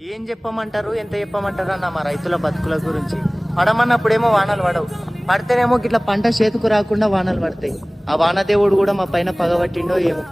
ఏం చెప్పమంటారు? ఎంత చెప్పమంటారు అన్న మా రైతుల బతుకుల గురించి. పడమన్నప్పుడేమో వానలు పడవు. పడితేనేమో గిట్ల పంట చేతికి రాకుండా వానలు పడతాయి. ఆ వానదేవుడు కూడా మా పైన పగబట్టిండో ఏమో.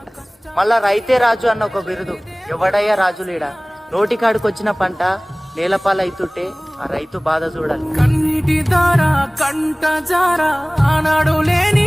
మళ్ళా రైతే రాజు అన్న ఒక బిరుదు. ఎవడయ్యా రాజు లేడా? నోటికాడికి వచ్చిన పంట నేలపాలైతుంటే ఆ రైతు బాధ చూడాలి. కన్నీటి దార కంట జారా ఆనాడు లేని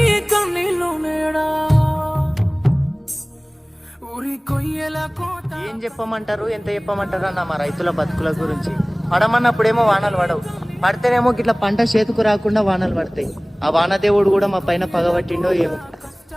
ఏం చెప్పమంటారు? ఎంత చెప్పమంటారు అన్న మా రైతుల బతుకుల గురించి. పడమన్నప్పుడేమో వానలు పడవు. పడితేనేమో గిట్ల పంట చేతికి రాకుండా వానలు పడతాయి. ఆ వానదేవుడు కూడా మా పైన పగబట్టిండో ఏమో.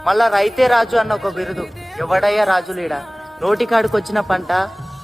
మళ్ళా రైతే రాజు అన్న ఒక బిరుదు. ఎవడయ్యా రాజు లేడా? నోటికాడికి వచ్చిన పంట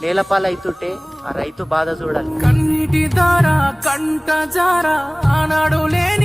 నేలపాలైతుంటే ఆ రైతు బాధ చూడాలి. కన్నీటి దార కంట జార ఆనాడు లేని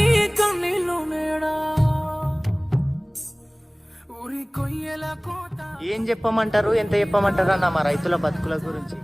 ఏం చెప్పమంటారు? ఎంత చెప్పమంటారు అన్న మా రైతుల బతుకుల గురించి?